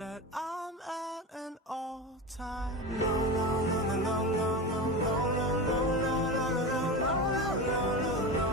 that I'm at an all-time low, low, low, low, low, low, low, low, low, low, low, low, low, low, low, low. low,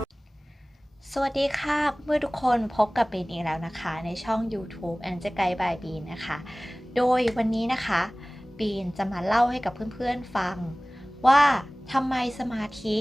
สวัสดีค่ะเมื่อทุกคนพบกับบีนอีกแล้วนะคะ ในช่อง YouTube a n g e l Guide by Bean นะคะ โดยวันนี้นะคะ บีนจะมาเล่าให้กับเพื่อนๆฟัง ว่าทำไมสมาธิ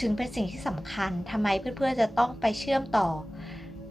ถึงเป็นสิ่งที่สำคัญทำไมเพื่อนๆจะต้องไปเชื่อมต่อ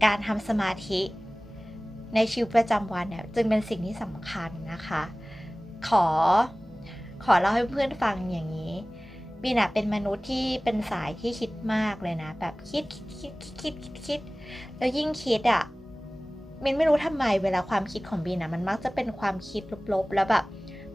การทำสมาธิ ในชีวิตประจำวันเนี่ยจึงเป็นสิ่งที่สำคัญนะคะ ขอขอเล่าให้เพื่อนฟังอย่างนี้บีน่ะเป็นมนุษย์ที่เป็นสายที่คิดมากเลยนะ แบบคิดคิดคิดคิดคิดคิดแล้วยิ่งคิดอะ่ะมินไม่รู้ทำไมเวลาความคิดของบีน่ะมันมักจะเป็นความคิดลบๆแล้วแบบ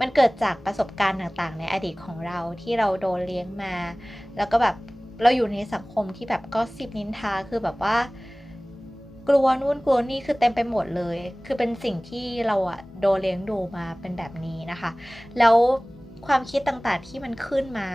มันเกิดจากประสบการณ์ต่างๆ ในอดีตของเราที่เราโดนเลี้ยงมา แล้วก็แบบเราอยู่ในสังคมที่แบบก็สิบนินทาคือแบบว่า กลัวนู่นกลัวนี่คือเต็มไปหมดเลย คือเป็นสิ่งที่เราอะโดนเลี้ยงดูมาเป็นแบบนี้นะคะ แล้วความคิดต่างๆที่มันขึ้นมา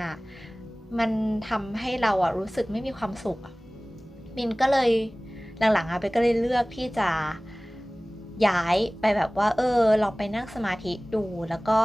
มันทำให้เราอะรู้สึกไม่มีความสุขมินก็เลยหลังๆอะไปก็เลยเลือกที่จะ ย้ายไปแบบว่า เออลองไปนั่งสมาธิดู แล้วก็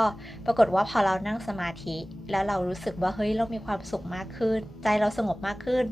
ปรากฏว่าพอเรานั่งสมาธิ แล้วเรารู้สึกว่าเฮ้ยเรามีความสุขมากขึ้น ใจเราสงบมากขึ้น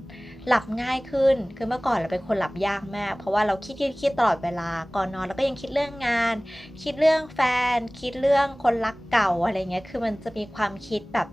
หลับง่ายขึ้นคือเมื่อก่อนเราเป็นคนหลับยากมาก เพราะว่าเราคิดคิดคิดตลอดเวลาก่อนนอนแล้วก็ยังคิดเรื่องงาน คิดเรื่องแฟน คิดเรื่องคนรักเก่าอะไรเงี้ยคือมันจะมีความคิดแบบ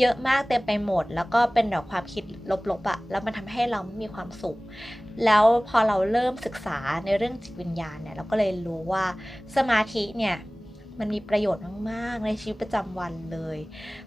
เยอะมากเต็มไปหมด แล้วก็เป็นแบบความคิดลบๆอะแล้วมันทำให้เราไม่มีความสุข แล้วพอเราเริ่มศึกษาในเรื่องจิตวิญญาณเนี่ยเราก็เลยรู้ว่าสมาธิเนี่ยมันมีประโยชน์มากๆ ในชีวิตประจำวันเลย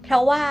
เพราะว่า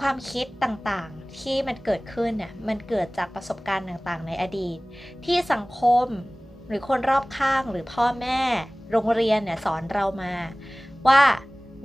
ความคิดต่างๆที่มันเกิดขึ้นเนี่ยมันเกิดจากประสบการณ์ต่างๆ ในอดีต ที่สังคมหรือคนรอบข้างหรือพ่อแม่ โรงเรียนเนี่ยสอนเรามา ว่า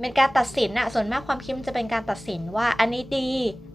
เป็นการตัดสินอะส่วนมากความคิดมันจะเป็นการตัดสินว่าอันนี้ดี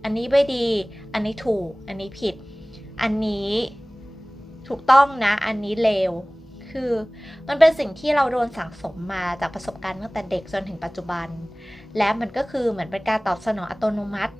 อันนี้ไม่ดี อันนี้ถูก อันนี้ผิด อันนี้ถูกต้องนะ อันนี้เลว คือมันเป็นสิ่งที่เราโดนสั่งสมมาจากประสบการณ์ตั้งแต่เด็กจนถึงปัจจุบัน และมันก็คือเหมือนเป็นการตอบสนองอัตโนมัติ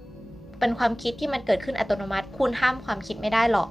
เป็นความคิดที่มันเกิดขึ้นอัตโนมัติ คุณห้ามความคิดไม่ได้หรอก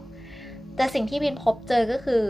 แต่สิ่งที่บินพบเจอก็คือ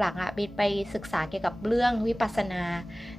หลังๆอะบินไปศึกษาเกี่ยวกับเรื่องวิปัสสนา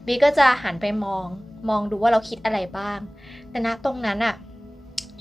บินก็จะหันไปมอง มองดูว่าเราคิดอะไรบ้าง แต่ณตรงนั้นอะ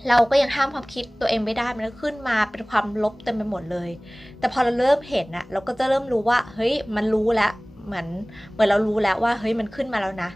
เราก็ยังห้ามความคิดตัวเองไม่ได้ มันก็ขึ้นมาเป็นความลบเต็มไปหมดเลย แต่พอเราเริ่มเห็นอะเราก็จะเริ่มรู้ว่า เฮ้ย มันรู้แล้ว เหมือน เหมือนเรารู้แล้วว่า เฮ้ย มันขึ้นมาแล้วนะ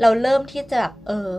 เราเริ่มที่จะแบบ เออ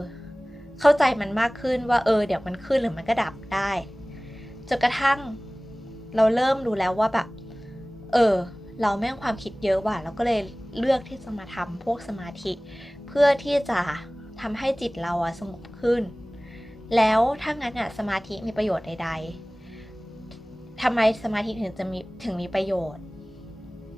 เข้าใจมันมากขึ้นว่า เออ เดี๋ยวมันขึ้นหรือมันก็ดับได้ จนกระทั่ง เราเริ่มรู้แล้วว่าแบบ เออ เราแม่งความคิดเยอะว่ะเราก็เลยเลือกที่จะมาทำพวกสมาธิ เพื่อที่จะทำให้จิตเราอะสงบขึ้น แล้วถ้างั้นอะสมาธิมีประโยชน์ใด ๆทำไมสมาธิถึงจะมีถึงมีประโยชน์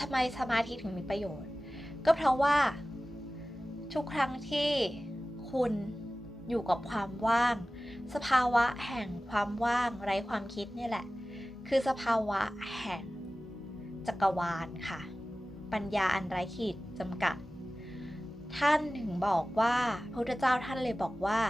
ทำไมสมาธิถึงมีประโยชน์ ก็เพราะว่าทุกครั้งที่คุณอยู่กับความว่าง สภาวะแห่งความว่างไร้ความคิดนี่แหละ คือสภาวะแห่งจักรวาลค่ะ ปัญญาอันไร้ขีดจำกัด ท่านถึงบอกว่าพระพุทธเจ้าท่านเลยบอกว่า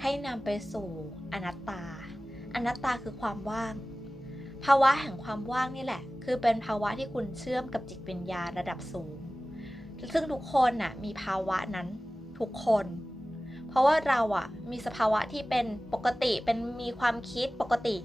ให้นำไปสู่อนัตตา อนัตตาคือความว่าง ภาวะแห่งความว่างนี่แหละ คือเป็นภาวะที่คุณเชื่อมกับจิตวิญญาณระดับสูง ซึ่งทุกคนน่ะมีภาวะนั้นทุกคน เพราะว่าเราอะมีสภาวะที่เป็นปกติเป็นมีความคิดปกติ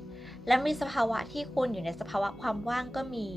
และมีสภาวะที่คุณอยู่ในสภาวะความว่างก็มี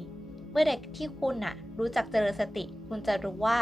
เมื่อเด็กที่คุณน่ะรู้จักเจริญสติ คุณจะรู้ว่า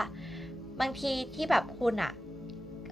บางทีที่แบบคุณอะ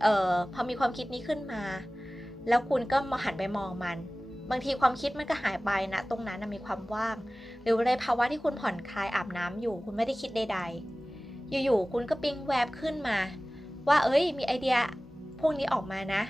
เอ่อพอมีความคิดนี้ขึ้นมา แล้วคุณก็มาหันไปมองมัน บางทีความคิดมันก็หายไปนะ ตรงนั้นมีความว่าง หรือในภาวะที่คุณผ่อนคลายอาบน้ำอยู่ คุณไม่ได้คิดใด ๆ อยู่ๆคุณก็ปิ๊งแวบขึ้นมา ว่าเอ้ย มีไอเดีย พวกนี้ออกมานะ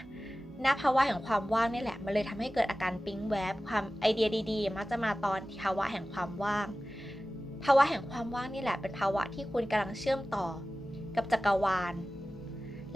ณภาวะแห่งความว่างนี่แหละ มันเลยทำให้เกิดอาการปิ๊งแวบ ความไอเดียดีๆ มักจะมาตอนภาวะแห่งความว่าง ภาวะแห่งความว่างนี่แหละ เป็นภาวะที่คุณกำลังเชื่อมต่อ กับจักรวาล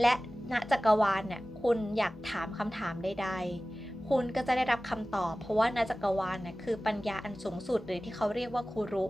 และณจักรวาลเนี่ยคุณอยากถามคำถามใดๆ คุณก็จะได้รับคำตอบ เพราะว่าณจักรวาลเนี่ยคือปัญญาอันสูงสุดหรือที่เขาเรียกว่าครูรุ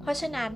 เพราะฉะนั้น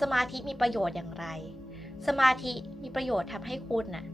สมาธิมีประโยชน์อย่างไร สมาธิมีประโยชน์ทำให้คุณน่ะ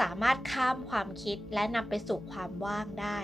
สามารถข้ามความคิดและนำไปสู่ความว่างได้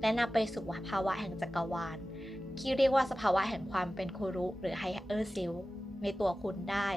และนำไปสู่ภาวะแห่งจักรวาลที่เรียกว่าสภาวะแห่งความเป็นครูรุ หรือ higher self ในตัวคุณได้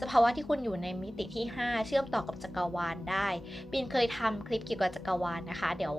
สภาวะที่คุณอยู่ในมิติที่ 5 เชื่อมต่อกับจักรวาลได้บินเคยทำคลิปเกี่ยวกับจักรวาลนะคะ เดี๋ยว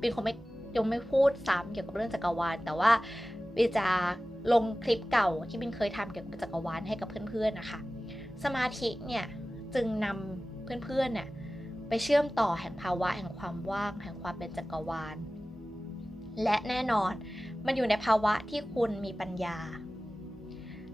บินคงไม่ยังไม่พูดซ้ำเกี่ยวกับเรื่องจักรวาล แต่ว่าบินจะลงคลิปเก่าที่บินเคยทำเกี่ยวกับจักรวาลให้กับเพื่อนๆนะคะ สมาธิเนี่ยจึงนำเพื่อนๆเนี่ยไปเชื่อมต่อแห่งภาวะแห่งความว่างแห่งความเป็นจักรวาล และแน่นอนมันอยู่ในภาวะที่คุณมีปัญญา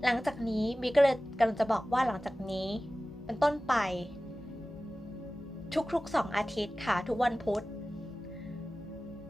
หลังจากนี้บีก็เลยกำลังจะบอกว่าหลังจากนี้ เป็นต้นไป ทุกๆสองอาทิตย์ค่ะทุกวันพุธ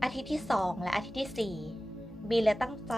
อาทิตย์ที่ 2 และอาทิตย์ที่ 4 บีเลยตั้งใจ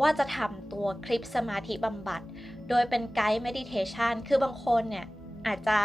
ว่าจะทำตัวคลิปสมาธิบำบัด โดยเป็นไกด์เมดิเทชันคือบางคนเนี่ยอาจจะ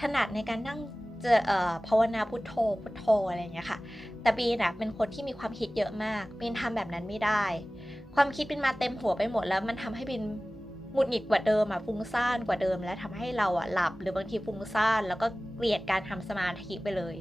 ถนัดในการนั่งเจอภาวนาพุทโธพุทโธอะไรอย่างเงี้ยค่ะ แต่บีน่ะเป็นคนที่มีความคิดเยอะมากบินทำแบบนั้นไม่ได้ ความคิดบินมาเต็มหัวไปหมดแล้วมันทำให้บินหงุดหงิดกว่าเดิมอะฟุ้งซ่านกว่าเดิม และทำให้เราอะหลับหรือบางทีฟุ้งซ่านแล้วก็เกลียดการทำสมาธิไปเลย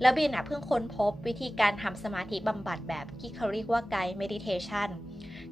แล้วบินอะเพิ่งค้นพบวิธีการทำสมาธิบำบัดแบบที่เขาเรียกว่าไกด์เมดิเทชัน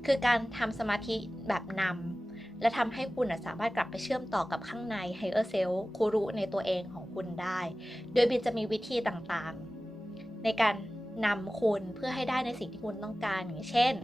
คือการทำสมาธิแบบนำ และทำให้คุณสามารถกลับไปเชื่อมต่อกับข้างใน higher self คูรุในตัวเองของคุณได้ โดยบินจะมีวิธีต่างๆ ในการนำคุณเพื่อให้ได้ในสิ่งที่คุณต้องการอย่างเช่น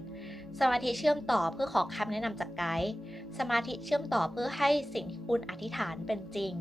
สมาธิเชื่อมต่อเพื่อขอคำแนะนำจากไกด์สมาธิเชื่อมต่อเพื่อให้สิ่งที่คุณอธิษฐานเป็นจริง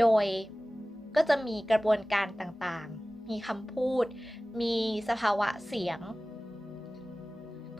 โดยก็จะมีกระบวนการต่างๆ มีคำพูด มีสภาวะเสียง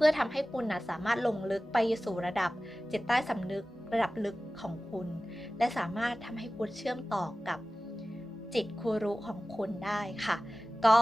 พื่อทำให้คุณนะสามารถลงลึกไปสู่ระดับจิตใต้สำนึกระดับลึกของคุณ และสามารถทำให้คุณเชื่อมต่อกับจิตคูรุของคุณได้ค่ะ ก็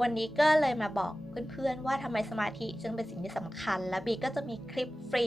วันนี้ก็เลยมาบอกเพื่อนๆว่าทำไมสมาธิจึงเป็นสิ่งที่สำคัญ และบีก็จะมีคลิปฟรี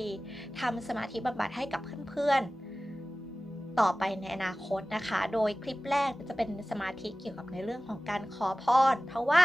ทำสมาธิบำบัดให้กับเพื่อนๆ ต่อไปในอนาคตนะคะ โดยคลิปแรกจะเป็นสมาธิเกี่ยวกับในเรื่องของการขอพร เพราะว่า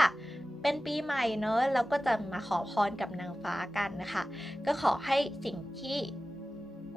เป็นปีใหม่เนอะเราก็จะมาขอพรกับนางฟ้ากันนะคะ ก็ขอให้สิ่งที่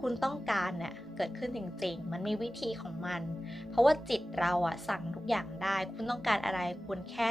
คุณต้องการเนี่ยเกิดขึ้นจริงๆ มันมีวิธีของมัน เพราะว่าจิตเราอะสั่งทุกอย่างได้ คุณต้องการอะไร คุณแค่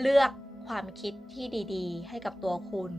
เลือกความคิดที่ดีๆ ให้กับตัวคุณ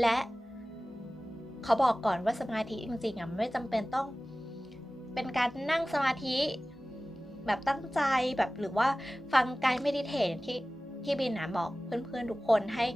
และเขาบอกก่อนว่าสมาธิจริงๆอะไม่จำเป็นต้องเป็นการนั่งสมาธิแบบตั้งใจแบบหรือว่าฟังไกด์เมดิเทชที่ ที่บินนะบอกเพื่อนๆทุกคนให้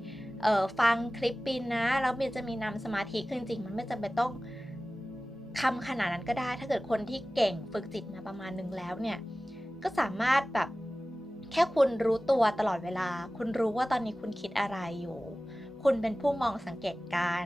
ฟังคลิปบินนะ แล้วบินจะมีนำสมาธิคือจริงมันไม่จำเป็นต้องทำขนาดนั้นก็ได้ ถ้าเกิดคนที่เก่งฝึกจิตมาประมาณนึงแล้วเนี่ย ก็สามารถแบบแค่คุณรู้ตัวตลอดเวลา คุณรู้ว่าตอนนี้คุณคิดอะไรอยู่ คุณเป็นผู้มองสังเกตการ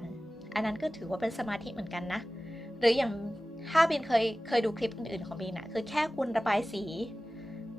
อันนั้นก็ถือว่าเป็นสมาธิเหมือนกันนะ หรืออย่างถ้าบินเคยเคยดูคลิปอื่นๆของบินนะคือแค่คุณระบายสี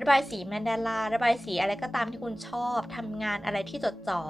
ระบายสีแมนดาราระบายสีอะไรก็ตามที่คุณชอบทำงานอะไรที่จดจ่อ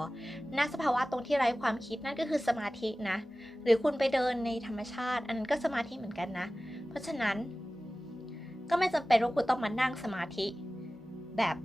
น้าสภาวะตรงที่ไร้ความคิดนั่นก็คือสมาธินะ หรือคุณไปเดินในธรรมชาติ อันนั้นก็สมาธิเหมือนกันนะ เพราะฉะนั้น ก็ไม่จำเป็นว่าคุณต้องมานั่งสมาธิ แบบ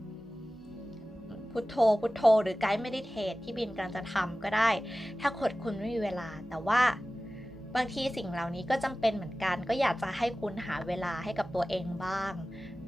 พุทโธ พุทโธ หรือไกด์เมดิเทตที่บินกำลังจะทำก็ได้ ถ้าขดคุณไม่มีเวลา แต่ว่าบางทีสิ่งเหล่านี้ก็จำเป็นเหมือนกัน ก็อยากจะให้คุณหาเวลาให้กับตัวเองบ้าง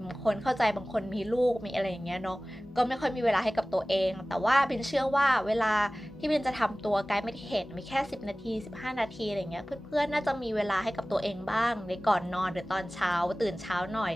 บางคนเข้าใจบางคนมีลูกมีอะไรอย่างเงี้ยเนาะก็ไม่ค่อยมีเวลาให้กับตัวเอง แต่ว่าบินเชื่อว่าเวลาที่บินจะทำตัวไกด์เมดิเทตมีแค่ 10 นาที 15 นาทีอะไรเงี้ยเพื่อนๆน่าจะมีเวลาให้กับตัวเองบ้างในก่อนนอนหรือตอนเช้าตื่นเช้าหน่อย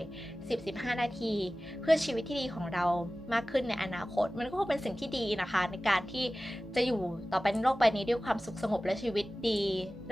10-15 นาที เพื่อชีวิตที่ดีของเรามากขึ้นในอนาคต มันก็คงเป็นสิ่งที่ดีนะคะ ในการที่จะอยู่ต่อไปในโลกใบนี้ด้วยความสุขสงบและชีวิตดี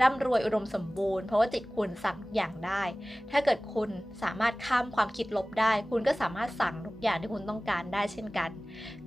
ร่ำรวยอุดมสมบูรณ์เพราะว่าจิตคุณสั่งทุกอย่างได้ ถ้าเกิดคุณสามารถข้ามความคิดลบได้ คุณก็สามารถสั่งทุกอย่างที่คุณต้องการได้เช่นกัน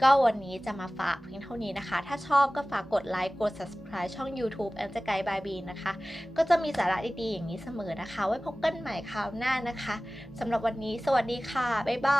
ก็วันนี้จะมาฝากเพียงเท่านี้นะคะ ถ้าชอบก็ฝากกดไลค์กด subscribe ช่อง YouTube แอนจะไกด์บายบีนะคะ ก็จะมีสาระดีๆอย่างนี้เสมอนะคะ ไว้พบกันใหม่คราวหน้านะคะสำหรับวันนี้สวัสดีค่ะ บ๊ายบา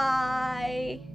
ย